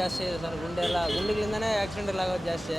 ಜಾಸ್ತಿ ಇದೆ ಸರ್. ಗುಂಡೆ ಎಲ್ಲ ಗುಂಡಿಗಳಿಂದನೇ ಆಕ್ಸಿಡೆಂಟ್ ಎಲ್ಲ ಆಗೋದು ಜಾಸ್ತಿ.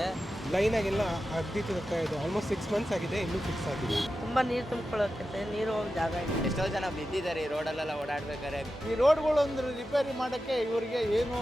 ಲೈನಾಗೆಲ್ಲ ಅಗ್ದಿತ್ತು ಇದು ಆಲ್ಮೋಸ್ಟ್ ಸಿಕ್ಸ್ ಮಂತ್ಸ್ ಆಗಿದೆ ಇನ್ನು ಫಿಕ್ಸ್ ಆಗಿದೆ ತುಂಬ ನೀರು ತುಂಬಿಕೊಳ್ಳುತ್ತೆ ನೀರು ಹೋಗಿ ಜಾಗ ಇದೆ ಎಷ್ಟೋ ಜನ ಬಿದ್ದಿದ್ದಾರೆ ಈ ರೋಡಲ್ಲೆಲ್ಲ ಓಡಾಡ್ಬೇಕಾದ್ರೆ. ಈ ರೋಡ್ಗಳೊಂದು ರಿಪೇರಿ ಮಾಡೋಕ್ಕೆ ಇವರಿಗೆ ಏನು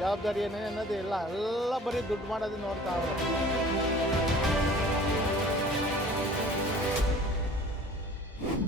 ಜವಾಬ್ದಾರಿ ಏನೇ ಅನ್ನೋದು ಇಲ್ಲ. ಎಲ್ಲ ಬರೀ ದುಡ್ಡು ಮಾಡೋದು ನೋಡ್ತಾ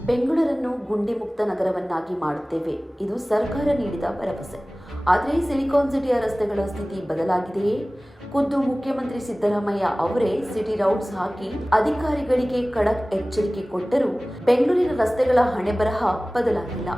ಬೆಂಗಳೂರನ್ನು ಗುಂಡಿ ಮುಕ್ತ ನಗರವನ್ನಾಗಿ ಮಾಡುತ್ತೇವೆ. ಇದು ಸರ್ಕಾರ ನೀಡಿದ ಭರವಸೆ. ಆದರೆ ಸಿಲಿಕಾನ್ ಸಿಟಿಯ ರಸ್ತೆಗಳ ಸ್ಥಿತಿ ಬದಲಾಗಿದೆಯೇ? ಖುದ್ದು ಮುಖ್ಯಮಂತ್ರಿ ಸಿದ್ದರಾಮಯ್ಯ ಅವರೇ ಸಿಟಿ ರೌಡ್ಸ್ ಹಾಕಿ ಅಧಿಕಾರಿಗಳಿಗೆ ಖಡಕ್ ಎಚ್ಚರಿಕೆ ಕೊಟ್ಟರೂ ಬೆಂಗಳೂರಿನ ರಸ್ತೆಗಳ ಹಣೆಬರಹ ಬದಲಾಗಿಲ್ಲ.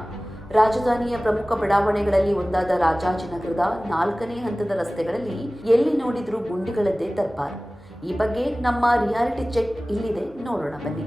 ರಾಜಧಾನಿಯ ಪ್ರಮುಖ ಬಡಾವಣೆಗಳಲ್ಲಿ ಒಂದಾದ ರಾಜಾಜಿನಗರದ ನಾಲ್ಕನೇ ಹಂತದ ರಸ್ತೆಗಳಲ್ಲಿ ಎಲ್ಲಿ ನೋಡಿದ್ರೂ ಗುಂಡಿಗಳದ್ದೇ ದರ್ಬಾರ್. ಈ ಬಗ್ಗೆ ನಮ್ಮ ರಿಯಾಲಿಟಿ ಚೆಕ್ ಇಲ್ಲಿದೆ. ನೋಡೋಣ ಬನ್ನಿ.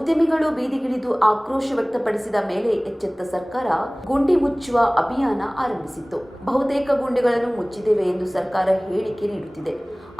ಉದ್ಯಮಿಗಳು ಬೀದಿಗಿಳಿದು ಆಕ್ರೋಶ ವ್ಯಕ್ತಪಡಿಸಿದ ಮೇಲೆ ಎಚ್ಚೆತ್ತ ಸರ್ಕಾರ ಗುಂಡಿ ಮುಚ್ಚುವ ಅಭಿಯಾನ ಆರಂಭಿಸಿತ್ತು. ಬಹುತೇಕ ಗುಂಡಿಗಳನ್ನು ಮುಚ್ಚಿದ್ದೇವೆ ಎಂದು ಸರ್ಕಾರ ಹೇಳಿಕೆ ನೀಡುತ್ತಿದೆ.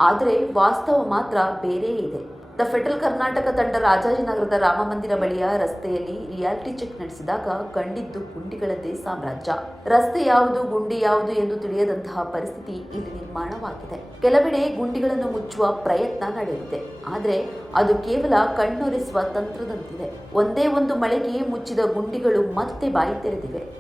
ಆದರೆ ವಾಸ್ತವ ಮಾತ್ರ ಬೇರೆ ಇದೆ. ದ ಫೆಡರಲ್ ಕರ್ನಾಟಕ ತಂಡ ರಾಜಾಜಿನಗರದ ರಾಮಮಂದಿರ ಬಳಿಯ ರಸ್ತೆಯಲ್ಲಿ ರಿಯಾಲಿಟಿ ಚೆಕ್ ನಡೆಸಿದಾಗ ಕಂಡಿದ್ದು ಗುಂಡಿಗಳದ್ದೇ ಸಾಮ್ರಾಜ್ಯ. ರಸ್ತೆ ಯಾವುದು, ಗುಂಡಿ ಯಾವುದು ಎಂದು ತಿಳಿಯದಂತಹ ಪರಿಸ್ಥಿತಿ ಇಲ್ಲಿ ನಿರ್ಮಾಣವಾಗಿದೆ. ಕೆಲವೆಡೆ ಗುಂಡಿಗಳನ್ನು ಮುಚ್ಚುವ ಪ್ರಯತ್ನ ನಡೆದಿದೆ ಆದರೆ ಅದು ಕೇವಲ ಕಣ್ಣೊರೆಸುವ ತಂತ್ರದಂತಿದೆ. ಒಂದೇ ಒಂದು ಮಳೆಗೆ ಮುಚ್ಚಿದ ಗುಂಡಿಗಳು ಮತ್ತೆ ಬಾಯಿ ತೆರೆದಿವೆ.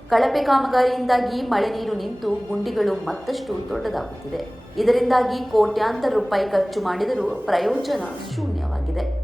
ಕಳಪೆ ಕಾಮಗಾರಿಯಿಂದಾಗಿ ಮಳೆ ನೀರು ನಿಂತು ಗುಂಡಿಗಳು ಮತ್ತಷ್ಟು ದೊಡ್ಡದಾಗುತ್ತಿದೆ. ಇದರಿಂದಾಗಿ ಕೋಟ್ಯಾಂತರ ರೂಪಾಯಿ ಖರ್ಚು ಮಾಡಿದರೂ ಪ್ರಯೋಜನ ಶೂನ್ಯವಾಗಿದೆ.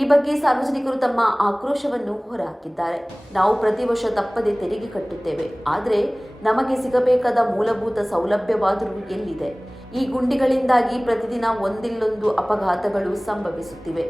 ಈ ಬಗ್ಗೆ ಸಾರ್ವಜನಿಕರು ತಮ್ಮ ಆಕ್ರೋಶವನ್ನು ಹೊರಹಾಕಿದ್ದಾರೆ. ನಾವು ಪ್ರತಿ ವರ್ಷ ತಪ್ಪದೆ ತೆರಿಗೆ ಕಟ್ಟುತ್ತೇವೆ. ಆದರೆ ನಮಗೆ ಸಿಗಬೇಕಾದ ಮೂಲಭೂತ ಸೌಲಭ್ಯವಾದರೂ ಎಲ್ಲಿದೆ? ಈ ಗುಂಡಿಗಳಿಂದಾಗಿ ಪ್ರತಿದಿನ ಒಂದಿಲ್ಲೊಂದು ಅಪಘಾತಗಳು ಸಂಭವಿಸುತ್ತಿವೆ.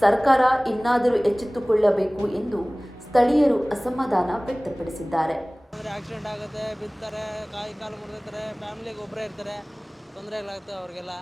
ಸರ್ಕಾರ ಇನ್ನಾದರೂ ಎಚ್ಚೆತ್ತುಕೊಳ್ಳಬೇಕು ಎಂದು ಸ್ಥಳೀಯರು ಅಸಮಾಧಾನ ವ್ಯಕ್ತಪಡಿಸಿದ್ದಾರೆ. ಆಕ್ಸಿಡೆಂಟ್ ಆಗುತ್ತೆ ಬಿತ್ತಾರೆ ಕಾಯಿ ಕಾಲು ಮುರಿದಿರ್ತಾರೆ ಫ್ಯಾಮಿಲಿಗೆ ಒಬ್ಬರೇ ಇರ್ತಾರೆ ತೊಂದರೆಗಳಾಗ್ತವೆ ಅವ್ರಿಗೆಲ್ಲ.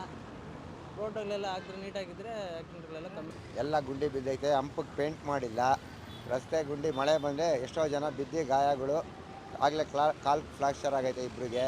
ರೋಡ್ಗಳೆಲ್ಲ ಹಾಕಿದ್ರೆ ನೀಟಾಗಿದ್ದರೆ ಆಕ್ಸಿಡೆಂಟ್ಗಳೆಲ್ಲ ಕಮ್ಮಿ. ಎಲ್ಲ ಗುಂಡಿ ಬಿದ್ದೈತೆ ಹಂಪಕ್ಕೆ ಪೇಂಟ್ ಮಾಡಿಲ್ಲ. ರಸ್ತೆ ಗುಂಡಿ ಮಳೆ ಬಂದರೆ ಎಷ್ಟೋ ಜನ ಬಿದ್ದು ಗಾಯಗಳು. ಆಗಲೇ ಕ್ಲಾ ಕಾಲ್ ಫ್ಲಾಕ್ಚರ್ ಆಗೈತೆ ಇಬ್ಬರಿಗೆ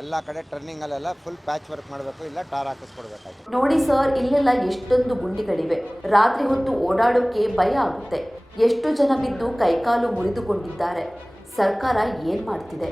ಎಲ್ಲ ಕಡೆ ಟರ್ನಿಂಗಲ್ಲೆಲ್ಲ ಫುಲ್ ಪ್ಯಾಚ್ ವರ್ಕ್ ಮಾಡಬೇಕು ಇಲ್ಲ ಟಾರ್ ಹಾಕಿಸ್ಕೊಡ್ಬೇಕಾಯ್ತು. ನೋಡಿ ಸರ್ ಇಲ್ಲೆಲ್ಲ ಎಷ್ಟೊಂದು ಗುಂಡಿಗಳಿವೆ. ರಾತ್ರಿ ಹೊತ್ತು ಓಡಾಡೋಕೆ ಭಯ ಆಗುತ್ತೆ. ಎಷ್ಟು ಜನ ಬಿದ್ದು ಕೈಕಾಲು ಮುರಿದುಕೊಂಡಿದ್ದಾರೆ. ಸರ್ಕಾರ ಏನು ಮಾಡ್ತಿದೆ?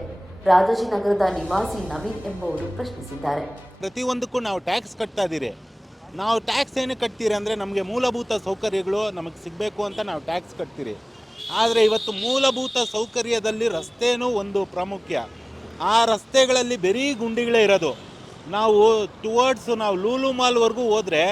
ರಾಜಾಜಿನಗರದ ನಿವಾಸಿ ನವೀನ್ ಎಂಬುವರು ಪ್ರಶ್ನಿಸಿದ್ದಾರೆ. ಪ್ರತಿಯೊಂದಕ್ಕೂ ನಾವು ಟ್ಯಾಕ್ಸ್ ಕಟ್ತಾ ಇದ್ದೀರಿ ನಾವು ಟ್ಯಾಕ್ಸ್ ಏನು ಕಟ್ತೀರಿ ಅಂದರೆ ನಮಗೆ ಮೂಲಭೂತ ಸೌಕರ್ಯಗಳು ನಮಗೆ ಸಿಗಬೇಕು ಅಂತ ನಾವು ಟ್ಯಾಕ್ಸ್ ಕಟ್ತೀರಿ. ಆದರೆ ಇವತ್ತು ಮೂಲಭೂತ ಸೌಕರ್ಯದಲ್ಲಿ ರಸ್ತೆನೂ ಒಂದು ಪ್ರಾಮುಖ್ಯ. ಆ ರಸ್ತೆಗಳಲ್ಲಿ ಬರೀ ಗುಂಡಿಗಳೇ ಇರೋದು. ನಾವು ಟುವರ್ಡ್ಸ್ ನಾವು ಲೂಲು ಮಾಲ್ವರೆಗೂ ಹೋದರೆ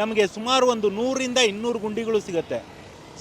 ನಮಗೆ ಸುಮಾರು ಒಂದು ನೂರಿಂದ ಇನ್ನೂರು ಗುಂಡಿಗಳು ಸಿಗುತ್ತೆ.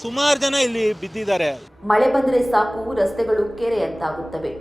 ಸುಮಾರು ಜನ ಇಲ್ಲಿ ಬಿದ್ದಿದ್ದಾರೆ. ಮಳೆ ಬಂದರೆ ಸಾಕು ರಸ್ತೆಗಳು ಕೆರೆಯಂತಾಗುತ್ತವೆ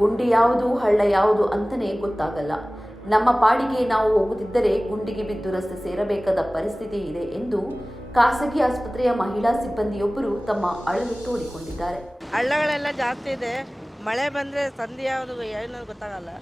ಗುಂಡಿ ಯಾವುದು ಹಳ್ಳ ಯಾವುದು ಅಂತಲೇ ಗೊತ್ತಾಗಲ್ಲ. ನಮ್ಮ ಪಾಡಿಗೆ ನಾವು ಹೋಗುತ್ತಿದ್ದರೆ ಗುಂಡಿಗೆ ಬಿದ್ದು ರಸ್ತೆ ಸೇರಬೇಕಾದ ಪರಿಸ್ಥಿತಿ ಇದೆ ಎಂದು ಖಾಸಗಿ ಆಸ್ಪತ್ರೆಯ ಮಹಿಳಾ ಸಿಬ್ಬಂದಿಯೊಬ್ಬರು ತಮ್ಮ ಅಳಲು ತೋಡಿಕೊಂಡಿದ್ದಾರೆ. ಹಳ್ಳಗಳೆಲ್ಲ ಜಾಸ್ತಿ ಇದೆ. ಮಳೆ ಬಂದರೆ ಸಂಧಿ ಯಾವುದು ಏನೋ ಗೊತ್ತಾಗಲ್ಲ.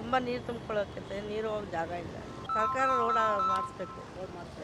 ತುಂಬ ನೀರು ತುಂಬಿಕೊಳ್ಳೋಕೆ ನೀರು ಹೋಗಿ ಜಾಗ ಇಲ್ಲ. ಸರ್ಕಾರ ರೋಡ್ ಮಾಡಿಸ್ಬೇಕು.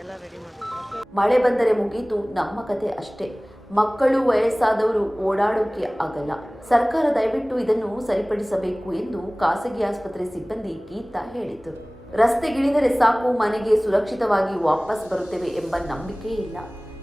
ಎಲ್ಲ ರೆಡಿ ಮಾಡಿ ಮಳೆ ಬಂದರೆ ಮುಗೀತು. ನಮ್ಮ ಕತೆ ಅಷ್ಟೇ. ಮಕ್ಕಳು ವಯಸ್ಸಾದವರು ಓಡಾಡೋಕೆ ಆಗಲ್ಲ. ಸರ್ಕಾರ ದಯವಿಟ್ಟು ಇದನ್ನು ಸರಿಪಡಿಸಬೇಕು ಎಂದು ಖಾಸಗಿ ಆಸ್ಪತ್ರೆ ಸಿಬ್ಬಂದಿ ಗೀತಾ ಹೇಳಿದರು. ರಸ್ತೆಗಿಳಿದರೆ ಸಾಕು, ಮನೆಗೆ ಸುರಕ್ಷಿತವಾಗಿ ವಾಪಸ್ ಬರುತ್ತೇವೆ ಎಂಬ ನಂಬಿಕೆ ಇಲ್ಲ.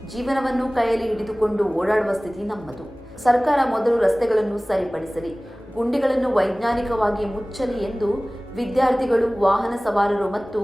ಜೀವನವನ್ನು ಕೈಯಲ್ಲಿ ಹಿಡಿದುಕೊಂಡು ಓಡಾಡುವ ಸ್ಥಿತಿ ನಮ್ಮದು. ಸರ್ಕಾರ ಮೊದಲು ರಸ್ತೆಗಳನ್ನು ಸರಿಪಡಿಸಲಿ. ಗುಂಡಿಗಳನ್ನು ವೈಜ್ಞಾನಿಕವಾಗಿ ಮುಚ್ಚಲಿ ಎಂದು ವಿದ್ಯಾರ್ಥಿಗಳು, ವಾಹನ ಸವಾರರು ಮತ್ತು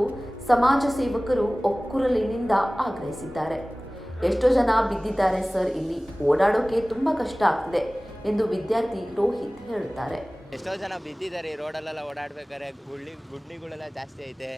ಸಮಾಜ ಸೇವಕರು ಒಕ್ಕುರಲಿನಿಂದ ಆಗ್ರಹಿಸಿದ್ದಾರೆ. ಎಷ್ಟೋ ಜನ ಬಿದ್ದಿದ್ದಾರೆ ಸರ್. ಇಲ್ಲಿ ಓಡಾಡೋಕೆ ತುಂಬಾ ಕಷ್ಟ ಆಗ್ತಿದೆ ಎಂದು ವಿದ್ಯಾರ್ಥಿ ರೋಹಿತ್ ಹೇಳುತ್ತಾರೆ. ಎಷ್ಟೋ ಜನ ಬಿದ್ದಿದ್ದಾರೆ ಈ ರೋಡಲ್ಲೆಲ್ಲ ಓಡಾಡ್ಬೇಕಾದ್ರೆ ಗುಳ್ಳಿ ಗುಂಡಿಗಳೆಲ್ಲ ಜಾಸ್ತಿ ಐತೆ.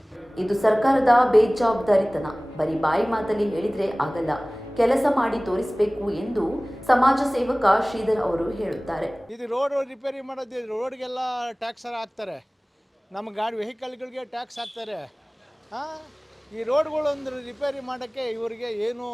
ಇದು ಸರ್ಕಾರದ ಬೇಜವಾಬ್ದಾರಿತನ. ಬರೀ ಬಾಯಿ ಮಾತಲ್ಲಿ ಹೇಳಿದ್ರೆ ಆಗಲ್ಲ. ಕೆಲಸ ಮಾಡಿ ತೋರಿಸಬೇಕು ಎಂದು ಸಮಾಜ ಸೇವಕ ಶ್ರೀಧರ್ ಅವರು ಹೇಳುತ್ತಾರೆ. ಇದು ರೋಡ್ ರಿಪೇರಿ ಮಾಡೋದು ರೋಡ್ಗೆಲ್ಲ ಟ್ಯಾಕ್ಸ್ ಹಾಕ್ತಾರೆ. ನಮ್ಮ ಗಾಡಿ ವೆಹಿಕಲ್ಗಳಿಗೆ ಟ್ಯಾಕ್ಸ್ ಹಾಕ್ತಾರೆ. ಹಾಂ? ಈ ರೋಡ್ಗಳೊಂದು ರಿಪೇರಿ ಮಾಡೋಕ್ಕೆ ಇವರಿಗೆ ಏನು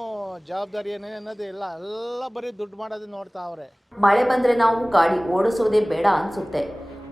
ಜವಾಬ್ದಾರಿ ಏನೇ ಅನ್ನೋದೇ ಇಲ್ಲ. ಎಲ್ಲ ಬರೀ ದುಡ್ಡು ಮಾಡೋದು ನೋಡ್ತಾ ಅವ್ರೆ. ಮಳೆ ಬಂದ್ರೆ ನಾವು ಗಾಡಿ ಓಡಿಸೋದೇ ಬೇಡ ಅನ್ಸುತ್ತೆ.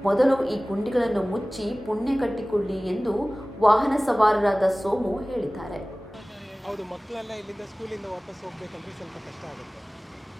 ಮೊದಲು ಈ ಗುಂಡಿಗಳನ್ನು ಮುಚ್ಚಿ ಪುಣ್ಯ ಕಟ್ಟಿಕೊಳ್ಳಿ ಎಂದು ವಾಹನ ಸವಾರರಾದ ಸೋಮು ಹೇಳಿದ್ದಾರೆ. ಹೌದು ಮಕ್ಕಳೆಲ್ಲ ಇಲ್ಲಿಂದ ಸ್ಕೂಲಿಂದ ವಾಪಸ್ ಹೋಗ್ಬೇಕಂದ್ರೆ ಸ್ವಲ್ಪ ಕಷ್ಟ ಆಗುತ್ತೆ.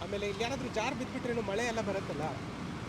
ಆಮೇಲೆ ಇಲ್ಲಿ ಏನಾದರೂ ಜಾರ್ ಬಿದ್ದುಬಿಟ್ರೆ ಮಳೆ ಎಲ್ಲ ಬರುತ್ತಲ್ಲ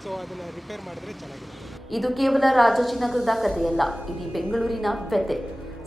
ಸೊ ಅದನ್ನು ರಿಪೇರ್ ಮಾಡಿದ್ರೆ ಚೆನ್ನಾಗಿರುತ್ತೆ. ಇದು ಕೇವಲ ರಾಜಾಜಿನಗರದ ಕಥೆಯಲ್ಲ ಇಡೀ ಬೆಂಗಳೂರಿನ ವ್ಯತೆ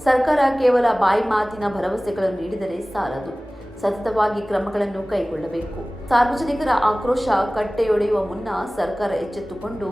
ಸರ್ಕಾರ ಕೇವಲ ಬಾಯಿ ಮಾತಿನ ಭರವಸೆಗಳನ್ನು ನೀಡಿದರೆ ಸಾಲದು. ಸತತವಾಗಿ ಕ್ರಮಗಳನ್ನು ಕೈಗೊಳ್ಳಬೇಕು. ಸಾರ್ವಜನಿಕರ ಆಕ್ರೋಶ ಕಟ್ಟೆಯೊಡೆಯುವ ಮುನ್ನ ಸರ್ಕಾರ ಎಚ್ಚೆತ್ತುಕೊಂಡು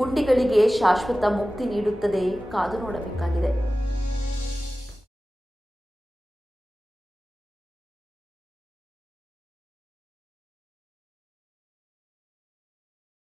ಗುಂಡಿಗಳಿಗೆ ಶಾಶ್ವತ ಮುಕ್ತಿ ನೀಡುತ್ತದೆ ಕಾದು ನೋಡಬೇಕಾಗಿದೆ.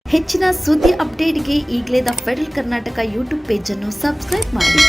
ಹೆಚ್ಚಿನ ಸುದ್ದಿ ಅಪ್ಡೇಟ್ಗೆ ಈಗಲೇ ದ ಫೆಡರಲ್ ಕರ್ನಾಟಕ ಯೂಟ್ಯೂಬ್ ಪೇಜನ್ನು ಸಬ್ಸ್ಕ್ರೈಬ್ ಮಾಡಿ.